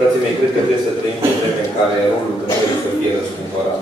Frații mei, cred că trebuie să trăim o vreme în care rolul cântării să fie răscumpărat.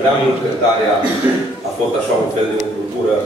Prea mult cântarea a fost așa un fel de umplutură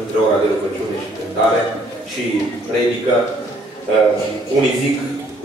între ora de rugăciune și cântare și predică. Uh, unii zic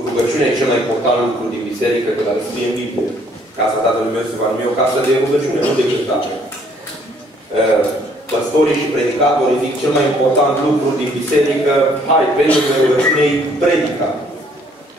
rugăciunea e cel mai important lucru din biserică, că dar scrie în Biblie. Casa Tatălui meu se va numi o casă de rugăciune, nu de cântare. Uh, păstorii și predicatorii zic cel mai important lucru din biserică, hai, pe rugăciunei predica.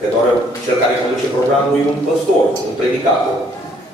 Că doar cel care conduce programul e un păstor, un predicator.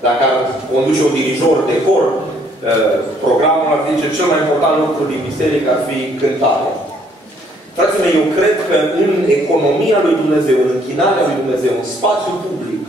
Dacă ar conduce un dirijor de cor, uh, programul ar zice cel mai important lucru din biserică ar fi cântarea. Frații mei, eu cred că în economia lui Dumnezeu, în închinarea lui Dumnezeu, în spațiu public,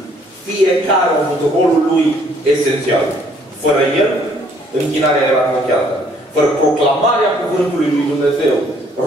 fiecare a avut rolul lui esențial. Fără el, închinarea era mancheată. Fără proclamarea cuvântului lui Dumnezeu,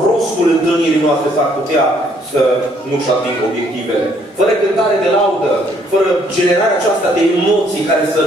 rostul întâlnirii noastre s-ar putea să nu-și atingă obiectivele. Fără cântare de laudă, fără generarea aceasta de emoții care să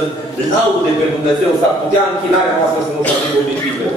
laude pe Dumnezeu, s-ar putea închinarea noastră să nu-și atingă obiectivele.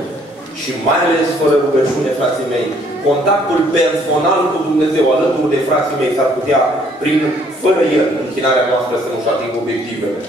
Și mai ales fără rugăciune, frații mei, contactul personal cu Dumnezeu alături de frații mei s-ar putea, prin, fără El, închinarea noastră să nu-și atingă obiectivele.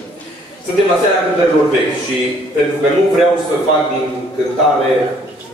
Suntem la seara cântărilor vechi și pentru că nu vreau să fac din cântare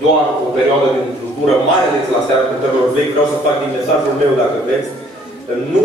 doar o perioadă de umplutură, mai ales la seara cântărilor vechi, vreau să fac din mesajul meu, dacă vreți, nu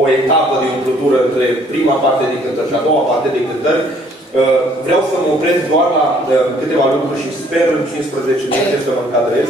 o etapă de umplutură între prima parte de cântări și a doua parte de cântări, uh, vreau să mă opresc doar la uh, câteva lucruri și sper în 15 minute să mă încadrez,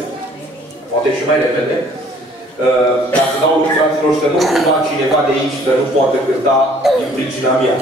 poate și mai repede. Uh, Dacă dau lucruri fraților, să nu cumva cineva de aici să nu poată cânta din pricina mea.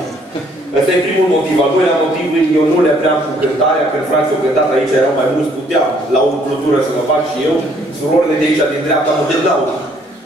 Ăsta e primul motiv. Al doilea motiv, eu nu le prea cu cântarea, când frații au cântat aici, erau mai mulți, puteam la o umplutură să mă fac și eu, surorile de aici din dreapta mă dădau.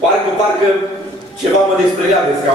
Parcă, parcă ceva mă despre că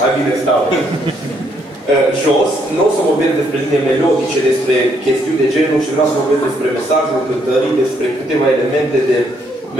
mai bine stau. Uh, jos, nu o să vorbesc despre linii melodice, despre chestiuni de genul, și vreau să vorbesc despre mesajul cântării, despre câteva elemente de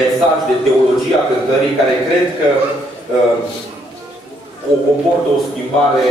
mesaj, de teologia cântării, care cred că uh, o comportă o schimbare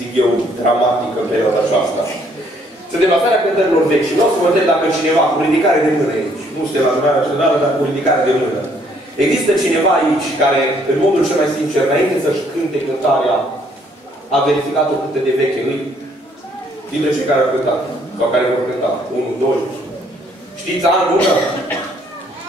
zic eu, dramatică în perioada aceasta. Suntem la seara cântărilor vechi și nu o să vă întreb dacă cineva cu ridicare de mână aici, nu suntem la lumea generală, dar cu ridicare de mână. Există cineva aici care, în modul cel mai sincer, înainte să-și cânte cântarea, a verificat-o câte de veche îi? Dintre cei care au cântat, sau care vor cânta. Unu, doi. Știți an, lună?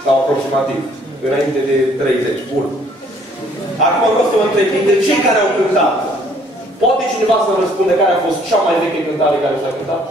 Sau aproximativ. Înainte de 30. Bun. Acum vreau să vă întreb, dintre cei care au cântat, Poate cineva să răspunde care a fost cea mai veche cântare care s-a cântat?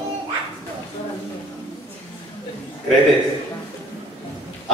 Credeți?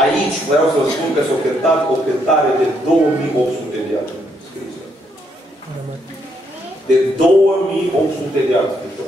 Aici vreau să spun că s-a cântat o cântare de 2800 de ani scrisă. De 2800 de ani scrisă.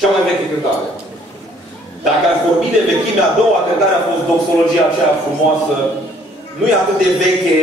Cea mai veche cântare. Dacă ar vorbi de vechimea a doua cântare a fost doxologia aceea frumoasă, nu e atât de veche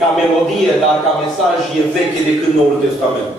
ca melodie, dar ca mesaj e veche decât Noul Testament.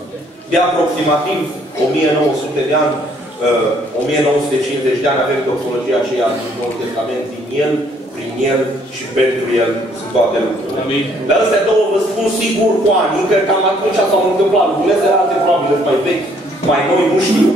De aproximativ 1900 de ani, uh, 1950 de ani avem doxologia aceea din Noul Testament, din el, prin el și pentru el sunt toate lucrurile. Amin. Dar astea două vă spun sigur cu ani, că cam atunci s-au întâmplat lucrurile, alte probabil mai vechi, mai noi, nu știu.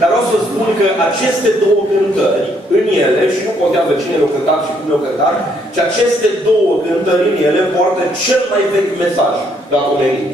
Dar vreau să spun că aceste două cântări în ele, și nu contează cine le-a cântat și cum le-a cântat, ci aceste două cântări în ele poartă cel mai vechi mesaj la omenii.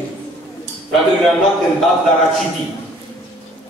Fratele meu n-a cântat, dar a citit.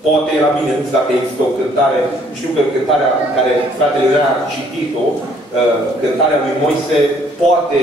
Poate era bine, nu știu dacă există o cântare, știu că cântarea care fratele meu a citit-o, uh, cântarea lui Moise, poate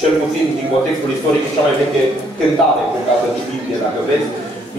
cel puțin din contextul istoric, cea mai veche cântare, pe care din Biblie, dacă vezi,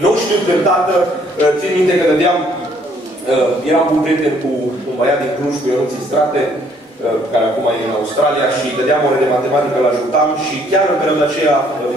nu știu cântată, uh, țin minte că dădeam, uh, eram un prieten cu un băiat din Cluj, cu Ionuț Strate, uh, care acum e în Australia, și dădeam ore de matematică, îl ajutam și chiar în perioada aceea,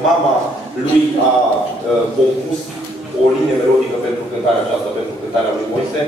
mama lui a compus o linie melodică pentru cântarea aceasta, pentru cântarea lui Moise.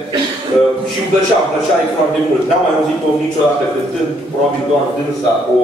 și îmi plăcea, îmi plăcea extraordinar de mult. N-am mai auzit-o niciodată cântând, probabil doar dânsa o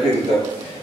cântă.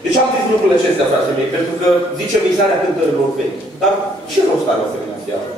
Deci am zis lucrurile acestea, frații mei, pentru că zice mizarea cântărilor vechi. Dar ce rost are o asemenea seară?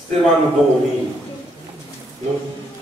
Suntem anul 2000, nu?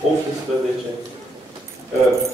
18.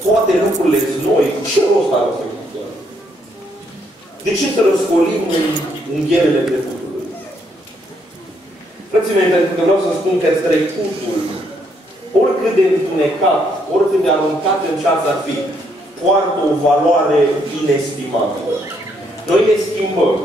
Toate lucrurile noi, ce rost are o asemenea seară? De ce să răscolim în, în gherele trecutului? Frații mei, pentru că vreau să spun că trecutul, oricât de întunecat, oricât de aruncat în ceață ar fi, poartă o valoare inestimabilă. Noi ne schimbări.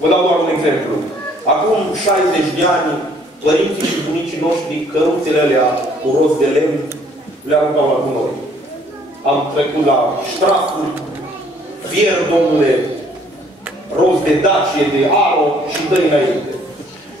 Vă dau doar un exemplu. Acum 60 de ani, părinții și bunicii noștri, căruțele alea cu rost de lemn, le aruncau la gunoi. Am trecut la ștrafuri, fier, domnule, rost de dacie, de aro și dă înainte.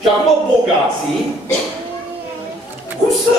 Și acum bogații, cum să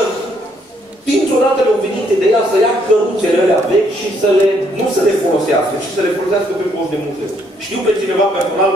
dintr-o dată le-au venit ideea să ia căruțele alea vechi și să le, nu să le folosească, ci să le folosească pe post de muzeu. Știu pe cineva personal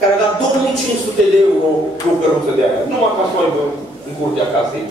care a dat 2500 de euro pe o căruță de aia. Numai ca să o aibă în curtea casei.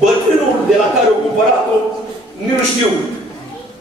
Bătrânul de la care au cumpărat-o, nu știu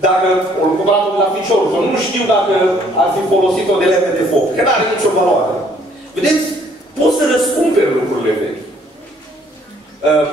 dacă o cumpărat de la piciorul sau nu știu dacă ar fi folosit-o de lemne de foc, că nu are nicio valoare. Vedeți? Poți să răscumperi lucrurile vechi. Uh,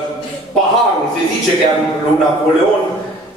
paharul, se zice că lui Napoleon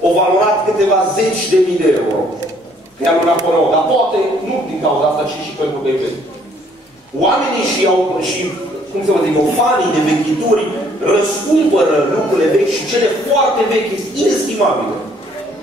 o valorat câteva zeci de mii de euro. Iar lui Napoleon. Dar poate, nu din cauza asta, ci și pentru că e Oamenii și, au, și cum să vă zic, fanii de vechituri răscumpără lucrurile vechi și cele foarte vechi sunt inestimabile.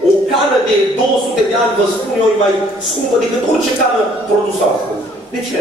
O cană de 200 de ani, vă spun eu, e mai scumpă decât orice cană produsă astăzi. De ce?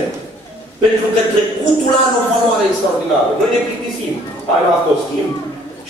Pentru că trecutul are o valoare extraordinară. Noi ne plictisim. Hai, asta o schimb.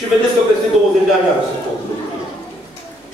Și vedeți că peste 20 de ani iar sunt tot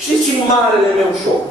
Știți ce marele meu șoc?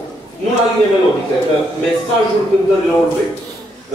Nu la linie melodică, că mesajul cântărilor vechi,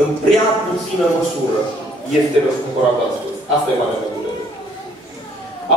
în prea puțină măsură, este răscumpărat astăzi. Asta e marea mea durere.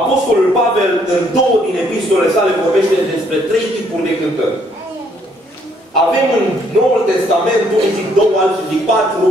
Apostolul Pavel, în două din epistole sale, vorbește despre trei tipuri de cântări. Avem în Noul Testament, unii zic două, alții zic patru,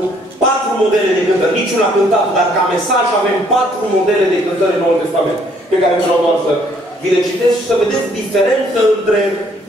patru modele de cântări. Niciuna cântat, dar ca mesaj avem patru modele de cântări în Noul Testament, pe care vreau doar să vi le citesc și să vedeți diferența între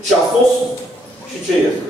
ce a fost și ce este.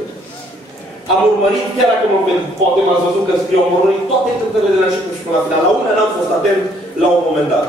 Am urmărit, chiar dacă mă ved, poate m-ați văzut că scriu, am urmărit toate cântările de la început și până la final. La una n-am fost atent la un moment dat.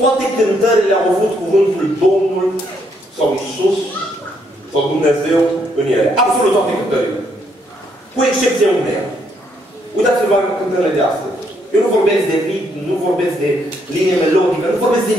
Toate cântările au avut cuvântul Domnul sau Isus sau Dumnezeu în ele. Absolut toate cântările. Cu excepția uneia. Uitați-vă la cântările de astăzi. Eu nu vorbesc de ritm, nu vorbesc de linie melodică, nu vorbesc de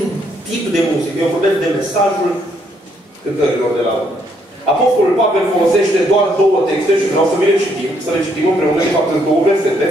tip de muzică. Eu vorbesc de mesajul cântărilor de la urmă. Apostolul Pavel folosește doar două texte și vreau să vi le citim, să le citim împreună, de fapt două versete.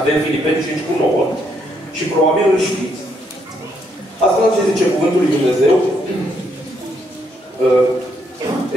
Avem Filipeni 5 cu 9 și probabil îl știți. Asta ce zice Cuvântul lui Dumnezeu. Uh,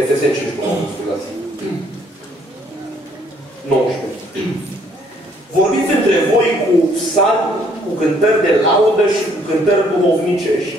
Efeseni 5 cu 9, scuzați. 19. Vorbiți între voi cu psalmi, cu cântări de laudă și cu cântări duhovnicești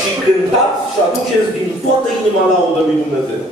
și cântați și aduceți din toată inima laudă lui Dumnezeu.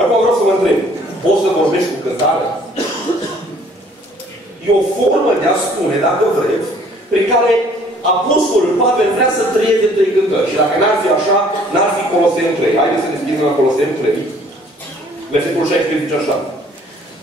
Acum vreau să vă întreb, poți să vorbești cu cântare? E o formă de a spune, dacă vreți, prin care Apostolul Pavel vrea să trăieze trei cântări. Și dacă n-ar fi așa, n-ar fi Coloseni 3. Haideți să ne deschidem la Coloseni 3. Versetul 16 zice așa.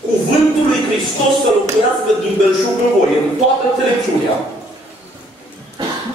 Cuvântul lui Hristos să locuiască din belșug în voi, în toată înțelepciunea.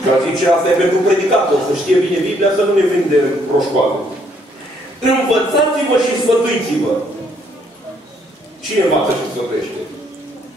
Și a zice, asta e pentru predicator, să știe bine Biblia, să nu ne vinde roșcoală. Învățați-vă și sfătuiți-vă. Cine învață și sfătuiește?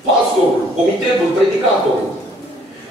Pastorul, comitetul, predicatorul.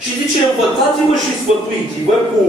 Și zice, învățați-vă și sfătuiți-vă cu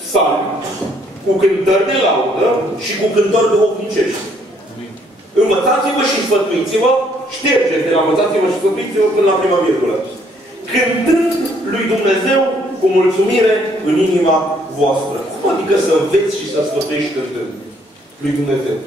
psalmi, cu cântări de laudă și cu cântări de ovnicești. Învățați-vă și sfătuiți-vă, ștergeți de la învățați-vă și sfătuiți-vă până la prima virgulă. Cântând lui Dumnezeu cu mulțumire în inima voastră. Cum adică să înveți și să sfătuiești cântând lui Dumnezeu?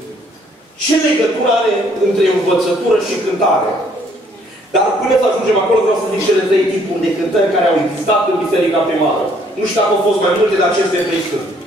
Ce legătură are între învățătură și cântare? Dar până să ajungem acolo, vreau să zic cele trei tipuri de cântări care au existat în Biserica Primară. Nu știu dacă au fost mai multe de aceste trei cântări.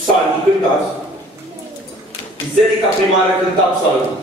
Psalmii cântați, Biserica primară cânta psalmul.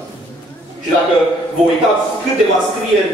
Și dacă vă uitați câteva scrieri,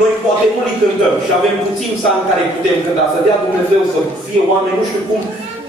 noi poate nu le cântăm și avem puțin psalmi care putem cânta. Să dea Dumnezeu să fie oameni, nu știu cum,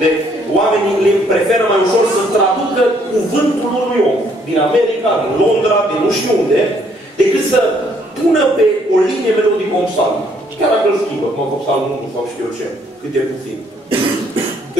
de, oamenii le preferă mai ușor să traducă cuvântul unui om din America, din Londra, din nu știu unde, decât să pună pe o linie melodică un psalm. Chiar dacă îl schimbă, cum a psalmul 1 sau știu eu ce, cât de puțin.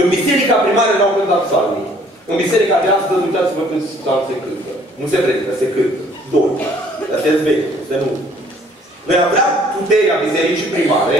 În biserica primară n-au cântat psalmii. În biserica de astăzi, uitați-vă cât psalm se cântă. Nu se predică, se cântă. Doi. Astea sunt vechi, să nu. Noi am vrea puterea bisericii primare,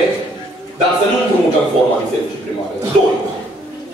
dar să nu împrumutăm forma bisericii primare. Doi.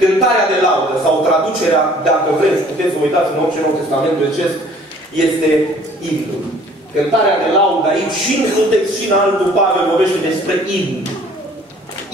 Cântarea de laudă sau traducerea, dacă vreți, puteți să uitați în orice Nou Testament grecesc, este imnul. cântarea de laudă aici și în context și în altul Pavel vorbește despre imn.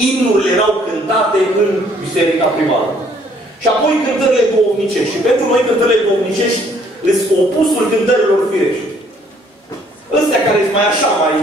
Imnurile erau cântate în biserica primară. Și apoi cântările duhovnicești. Și pentru noi cântările duhovnicești sunt opusul cântărilor firești. Ăstea care sunt mai așa, mai,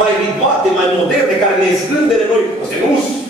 mai ritmate, mai moderne, care ne zgândere noi, ăstea nu sunt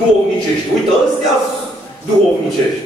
duhovnicești. Uite, ăstea sunt duhovnicești.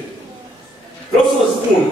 Vreau să vă spun,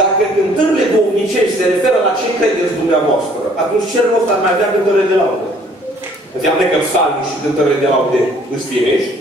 dacă cântările duhovnicești se referă la ce credeți dumneavoastră, atunci ce rost ar mai avea cântările de laudă? Înseamnă că psalmii și cântările de laude îți firești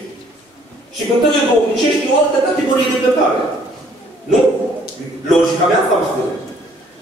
și cântările duhovnicești e o altă categorie de cântare. Nu? Logica mea asta îmi spune.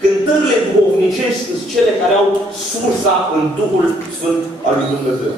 Cântările duhovnicești sunt cele care au sursa în Duhul Sfânt al lui Dumnezeu.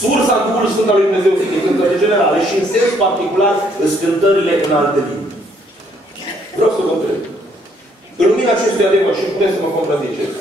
Sursa în Duhul Sfânt al lui Dumnezeu fiind cântările generale și în sens particular sunt cântările în alte limbi. Vreau să vă întreb. În lumina acestui adevăr și puteți să mă contraziceți.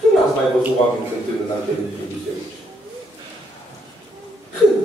Când ați mai văzut oameni cântând în alte limbi în biserici? Când?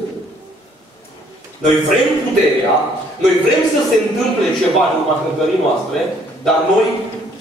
Noi vrem puterea, noi vrem să se întâmple ceva în urma cântării noastre, dar noi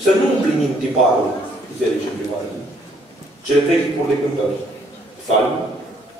să nu împlinim tiparul bisericii primare. Cele trei tipuri de cântări. Psalm,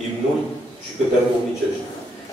imnuri și cântări duhovnicești.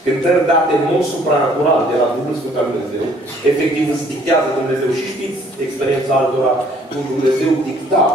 Cântări date în mod supranatural de la Duhul Sfânt al Dumnezeu, efectiv îți dictează Dumnezeu. Și știți experiența altora cum Dumnezeu dicta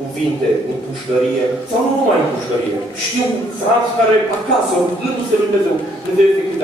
cuvinte în pușcărie, sau nu numai în pușcărie. Știu frați care acasă, rugându-se lui Dumnezeu, Dumnezeu efectiv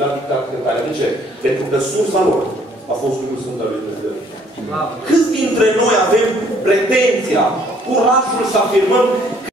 l-a dictat cântarea. De ce? Pentru că sursa lor a fost Duhul Sfânt al lui Dumnezeu. Câți dintre noi avem pretenția, curajul să afirmăm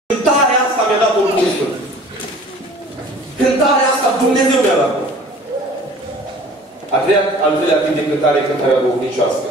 cântarea asta mi-a dat-o Duhul Sfânt. Cântarea asta Dumnezeu mi-a dat-o. A treia, al doilea tip de cântare e cântarea duhovnicească.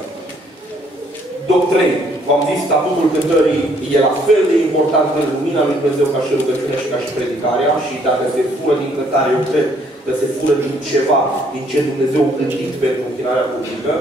Doctrine. V-am zis, statutul cântării e la fel de important în lumina lui Dumnezeu ca și rugăciunea și ca și predicarea și dacă se fură din cântare, eu cred că se fură din ceva, din ce Dumnezeu a gândit pentru închinarea publică.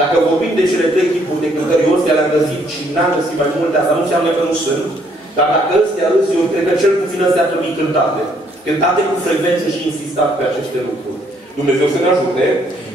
Dacă vorbim de cele trei tipuri de cântări, eu astea le-am găsit și n-am găsit mai multe, asta nu înseamnă că nu sunt, dar dacă astea râs, eu cred că cel puțin astea ar trebui cântate. Cântate cu frecvență și insistat pe aceste lucruri. Dumnezeu să ne ajute.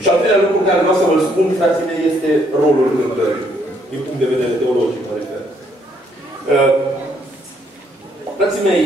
Și al treilea lucru care vreau să vă spun, frații mei, este rolul cântării. Din punct de vedere teologic, mă refer. Uh, frații mei,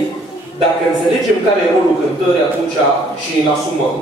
dacă înțelegem care e rolul cântării, atunci și îl asumăm,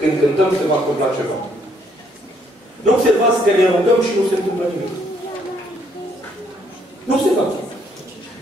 când cântăm se va întâmpla ceva. Nu observați că ne rugăm și nu se întâmplă nimic. Nu observați.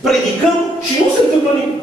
Predicăm și nu se întâmplă nimic.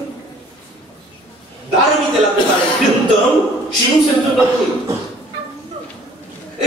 Dar aminte la cântare, cântăm și nu se întâmplă nimic.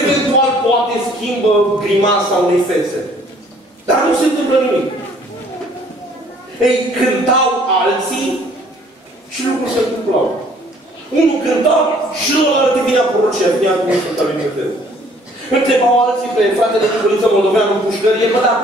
Eventual poate schimbă grimasa unei fețe. Dar nu se întâmplă nimic. Ei cântau alții și lucruri se întâmplau. Unul cânta și ăla devinea porocea, vinea cu Sfânta Lui Dumnezeu. Întrebau alții pe fratele Nicoliță Moldoveanu în pușcărie, bă, dar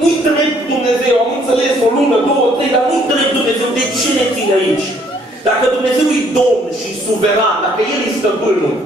nu-i drept Dumnezeu, am înțeles o lună, două, trei, dar nu-i drept Dumnezeu, de ce ne ține aici? Dacă Dumnezeu e Domn și suveran, dacă El e stăpânul,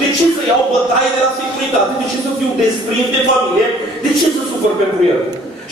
de ce să iau bătaie de la securitate? De ce să fiu desprins de familie? De ce să sufăr pentru El?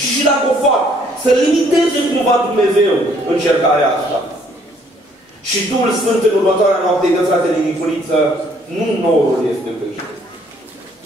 Și, și dacă o fac, să limiteze cumva Dumnezeu încercarea asta. Și Duhul Sfânt în următoarea noapte îi dă fratele Niculiță, nu norul este pește,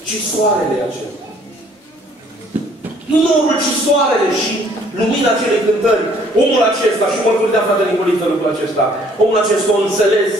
ci soarele acesta. Nu norul, ci soarele și lumina acelei cântări. Omul acesta, și mărturisea fratele Niculiță lucrul acesta, omul acesta a înțeles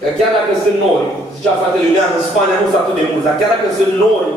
că chiar dacă sunt nori, zicea fratele Iulian, în Spania nu sunt atât de mulți, dar chiar dacă sunt nori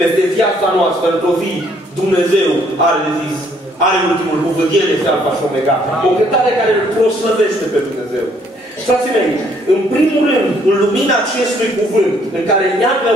peste viața noastră, într-o zi, Dumnezeu are de zis, are ultimul cuvânt, El este Alfa și Omega. O cântare care îl proslăvește pe Dumnezeu. Frații mei, în primul rând, în lumina acestui cuvânt, în care neagă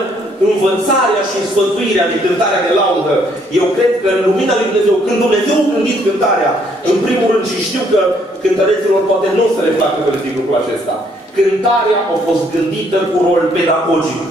învățarea și sfătuirea de cântarea de laudă, eu cred că în lumina lui Dumnezeu, când Dumnezeu a gândit cântarea, în primul rând, și știu că cântăreților poate nu o să le placă că le zic lucrul acesta, cântarea a fost gândită cu rol pedagogic.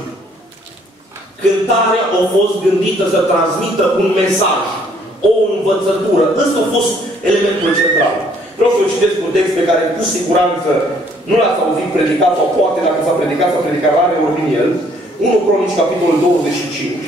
Cântarea a fost gândită să transmită un mesaj, o învățătură. Ăsta a fost elementul central. Vreau să vă citesc un text pe care cu siguranță nu l-ați auzit predicat sau poate dacă s-a predicat, s-a predicat rare ori din el. 1 Cronici, capitolul 25,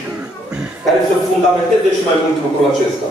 care să fundamenteze și mai mult lucrul acesta.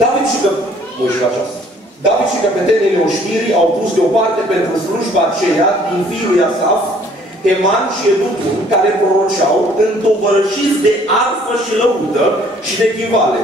David și că... Mă aceasta. David și căpetenile oștirii au pus deoparte pentru slujba aceea din fiul lui Asaf Heman și Edutun, care proroceau, întovărășiți de arfă și lăudă și de chivale.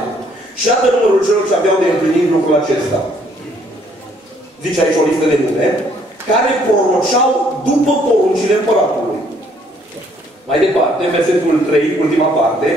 Și iată numărul celor ce aveau de împlinit lucrul acesta. Zice aici o listă de nume, care proroceau după poruncile împăratului. Mai departe, versetul 3, ultima parte,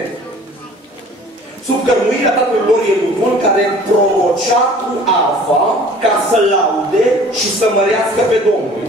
sub cărmuirea tatălui lor Edutun, care prorocea cu arfa ca să laude și să mărească pe Domnul.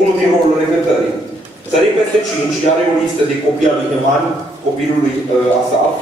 Unul din rolurile cântării. Sărim peste 5, iar e o listă de copii al lui Heman, copilul lui uh, Asaf.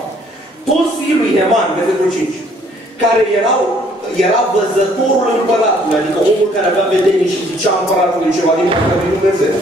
Toți fiii lui Heman, versetul 5, care erau, era văzătorul împăratului, adică omul care avea vedenii și zicea împăratului ceva din partea lui Dumnezeu.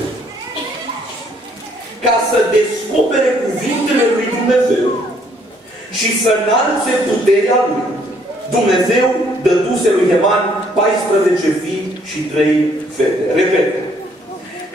Ca să descopere cuvintele lui Dumnezeu și să înalțe puterea lui. Dumnezeu dăduse lui Heman 14 fii și 3 fete. Repet,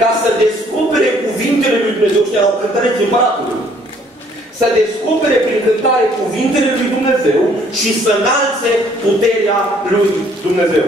ca să descopere cuvintele lui Dumnezeu, și erau cântare împăratului, să descopere prin cântare cuvintele lui Dumnezeu și să înalțe puterea lui Dumnezeu.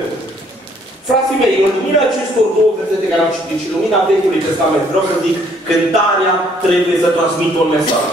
Frații mei, în lumina acestor două versete care am citit și în lumina Vechiului Testament, vreau să zic, cântarea trebuie să transmită un mesaj.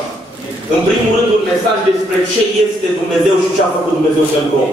În primul rând, un mesaj despre ce este Dumnezeu și ce a făcut Dumnezeu pentru om.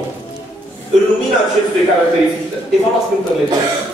În lumina acestui caracteristici, evaluați cântările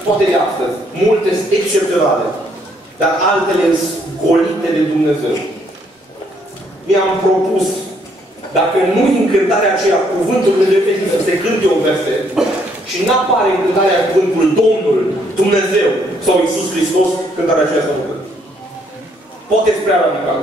toate de astăzi. Multe sunt excepționale, dar altele sunt golite de Dumnezeu. Mi-am propus, dacă nu în cântarea aceea cuvântul Dumnezeu efectiv să se cânte o verset și nu apare în cântarea cuvântul Domnul, Dumnezeu sau Isus Hristos, cântarea aceea să nu cântă. Poate prea radical.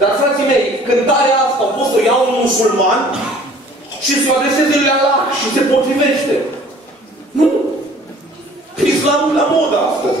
Dar, frații mei, cântarea asta pot să o iau un musulman și să o adreseze lui Allah și se potrivește. Nu. Islamul la modă astăzi.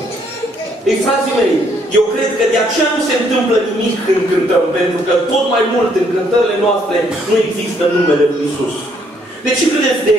Ei, frații mei, eu cred că de aceea nu se întâmplă nimic când cântăm, pentru că tot mai mult în cântările noastre nu există numele Lui Isus. De ce credeți de,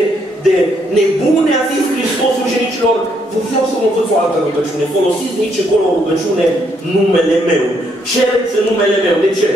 de nebune a zis Hristos ucenicilor? Vă vreau să vă învăț o altă rugăciune. Folosiți nici acolo o rugăciune numele meu. Cereți în numele meu. De ce?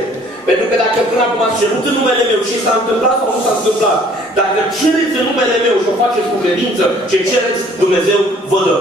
Pentru că dacă până acum ați cerut în numele meu și s-a întâmplat sau nu s-a întâmplat, dacă cereți în numele meu și o faceți cu credință, ce cereți, Dumnezeu vă dă.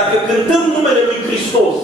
Dacă cântăm numele Lui Hristos,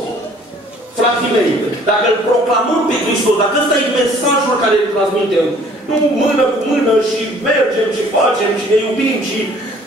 frații mei, dacă îl proclamăm pe Hristos, dacă ăsta e mesajul care îl transmitem, nu mână cu mână și mergem și facem și ne iubim și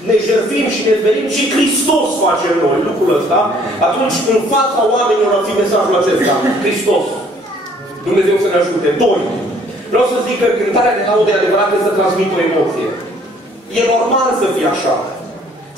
ne jertfim și ne zmerim și Hristos face noi lucrul ăsta, atunci în fața oamenilor ar fi mesajul acesta. Hristos. Dumnezeu să ne ajute. Doi. Vreau să zic că cântarea de laudă adevărată să transmită o emoție. E normal să fie așa.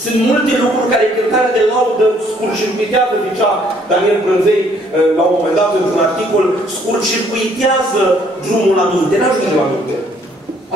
Sunt multe lucruri care cântarea de laudă scurcircuitează, zicea Daniel Brânzei eh, la un moment dat într-un articol, scurcircuitează drumul la minte. Nu ajunge la minte.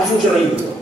Ajunge la inimă.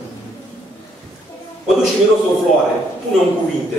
Mă duc și miros o floare. Pune un cuvinte.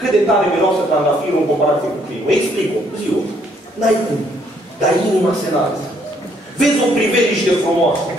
Cât de tare miroase trandafirul în comparație cu primul. Explic-o. Zi-o. N-ai cum. Dar inima se înalță. Vezi o priveliște frumoasă.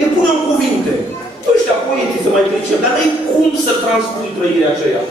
E pune în cuvinte. Ăștia poeții să mai pricep, dar n-ai cum să transpui trăirea aceea.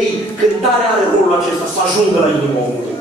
Ei, cântarea are rolul acesta, să ajungă la inima omului.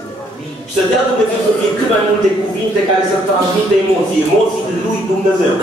Și să dea Dumnezeu să fie cât mai multe cuvinte care să transmită emoții, emoții lui Dumnezeu.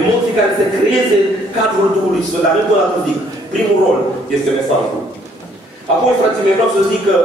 Emoții care să creeze cadrul Duhului Sfânt. Dar încă o dată zic, primul rol este mesajul. Apoi, frații mei, vreau să zic că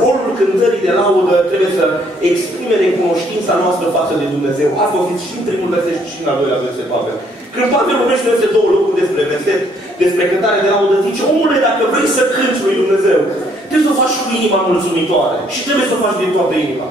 rolul cântării de laudă trebuie să exprime recunoștința noastră față de Dumnezeu. Asta o zis și în primul verset și în al doilea verset Pavel. Când Pavel vorbește aceste două lucruri despre verset, despre cântare de laudă, zice, omule, dacă vrei să cânti lui Dumnezeu, trebuie să o faci cu inima mulțumitoare și trebuie să o faci din toată inima.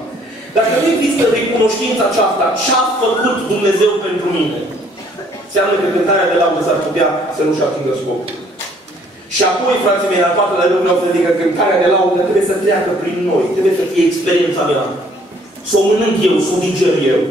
Dacă nu există recunoștința aceasta, ce a făcut Dumnezeu pentru mine, înseamnă că cântarea de laudă s-ar putea să nu-și atingă scopul. Și apoi, frații mei, al patrulea lucru vreau să zic că cântarea de laudă trebuie să treacă prin noi, trebuie să fie experiența mea. Să o mănânc eu, să o diger eu.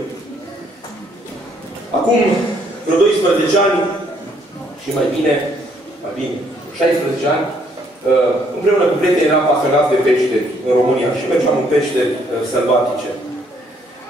Acum, vreo 12 ani, și mai bine, mai bine, 16 ani, uh, împreună cu prietenii eram pasionați de pește în România și mergeam în pește uh, sălbatice.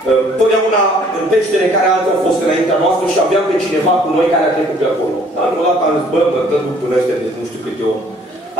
Uh, totdeauna în peștele care alții au fost înaintea noastră și aveam pe cineva cu noi care a trecut pe acolo. Dar odată am zis, bă, mă dă până ăștia de nu știu câte ori.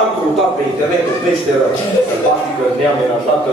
Am căutat pe internet o peșteră sălbatică, neamenajată,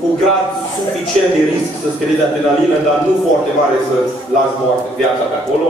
cu grad suficient de risc să scrie de adrenalină, dar nu foarte mare să las moarte viața pe acolo.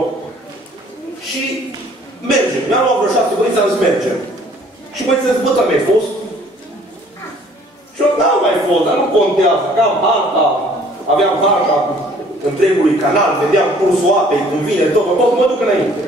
Și mergem. Mi-am luat vreo șase băi să mergem. Și băi să-ți bătă mi fost. Și eu, n-am mai mai fost, dar nu contează, că am harta, aveam harta întregului canal, vedeam cursul apei, când vine tot, tot, mă duc înainte.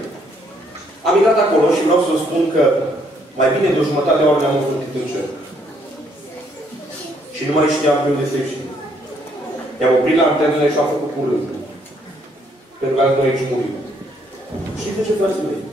Am intrat acolo și vreau să spun că mai bine de o jumătate de oră ne-am înfruntit în cer. Și nu mai știam de unde să ieșim. Ne-am oprit la antenele și am făcut curând. Pentru că noi aici murim. Știți de ce, frații mei?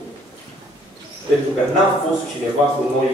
Pentru că n-a fost cineva cu noi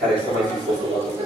care să mai fi fost o dată pe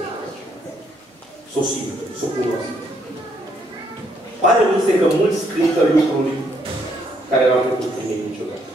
Să o simtă, să o cunoască. Pare mi se că mulți cântă lucruri care l-au trecut prin ei niciodată.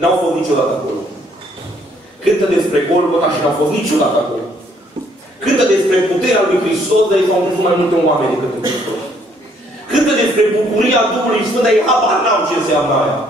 N-au fost niciodată acolo. Cântă despre Golgota și n-au fost niciodată acolo. Cântă despre puterea lui Hristos, dar ei s-au dus mai multe oameni decât în Hristos. Cântă despre bucuria Duhului Sfânt, dar ei habar n-au ce înseamnă aia.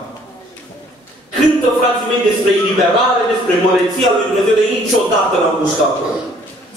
Cântă, frații mei, despre eliberare, despre măreția lui Dumnezeu, de niciodată n-au gustat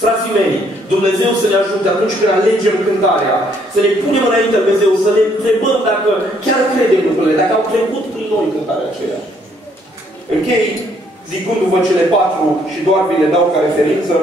Frații mei, Dumnezeu să ne ajute atunci când alegem cântarea, să ne punem înainte Dumnezeu, să ne întrebăm dacă chiar credem lucrurile, dacă au trecut prin noi cântarea aceea. Închei zicându-vă cele patru și doar vi le dau ca referință,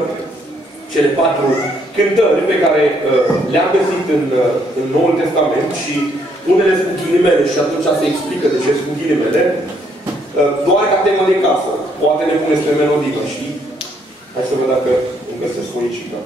cele patru cântări pe care uh, le-am găsit în, uh, în Noul Testament și unele sunt ghilimele și atunci se explică de ce sunt ghilimele, uh, doar ca temă de casă. Poate ne puneți pe melodie, și Hai să văd dacă îmi găsesc o icică.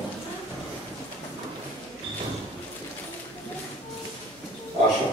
Așa.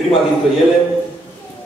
Prima dintre ele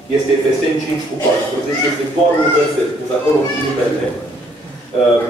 este Efeseni 5 cu 14. Este doar un verset, pus acolo în ghilimele. Uh,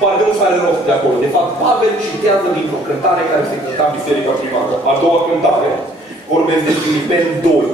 parcă nu are rost de acolo. De fapt, Pavel citează dintr-o cântare care se cânta în Biserica Primară. A doua cântare vorbesc de Filipeni 2,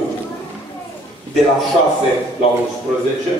de la 6 la 11,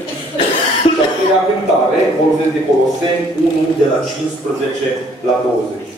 și a treia cântare vorbesc de Coloseni 1, de la 15 la 20.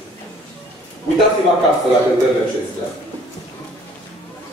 Uitați-vă acasă la cântările acestea.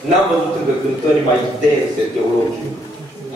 N-am văzut încă cântări mai dense teologice,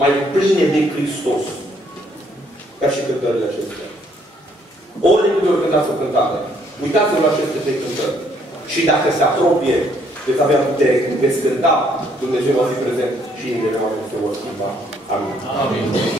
mai pline de Hristos, ca și cântările acestea. Ori de câte ori cântați o cântare, uitați-vă la aceste trei cântări. Și dacă se apropie, veți avea putere când veți cânta, Dumnezeu va fi prezent și inimile voastre se vor schimba. Amin. Amin.